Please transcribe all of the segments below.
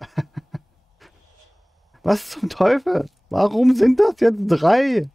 Was zum Teufel? Warum sind das jetzt drei?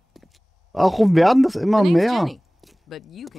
Warum werden das immer mehr?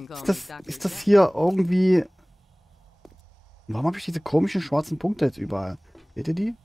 Ist das, ist das hier irgendwie... Warum habe ich diese komischen schwarzen Punkte jetzt überall? Seht ihr die?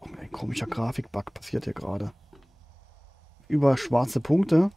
Oh, ein komischer Grafikbug passiert hier gerade. Über schwarze Punkte.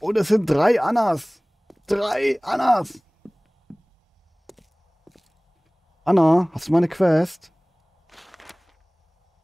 Und es sind drei Annas. Drei Annas. Anna, hast du meine Quest?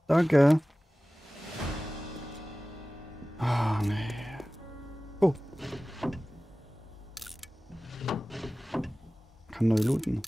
Danke. Ah, nee. Oh. Kann neu looten.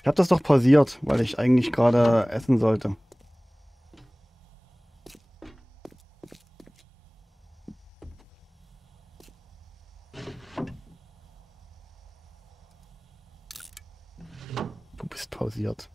Ich habe das doch pausiert, weil ich eigentlich gerade essen sollte. Bist pausiert.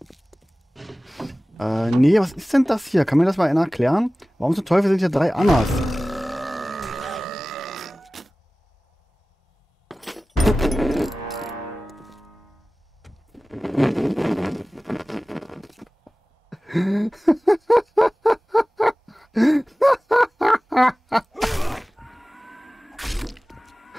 Äh, nee, was ist denn das hier? Kann mir das mal einer erklären? Warum zum Teufel sind hier drei Annas?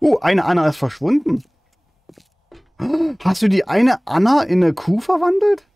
Oh, eine Anna ist verschwunden. Hast du die eine Anna in eine Kuh verwandelt?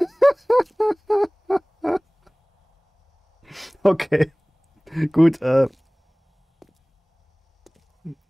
Okay. Gut, äh.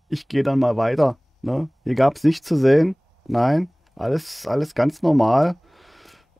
Ich gehe dann mal weiter. Ne? Hier gab es nichts zu sehen. Nein, alles, alles ganz normal.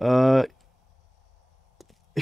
Äh,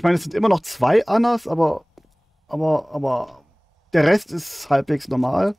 meine, es sind immer noch zwei Annas, aber, aber, aber der Rest ist halbwegs normal.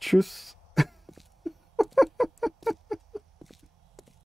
Tschüss.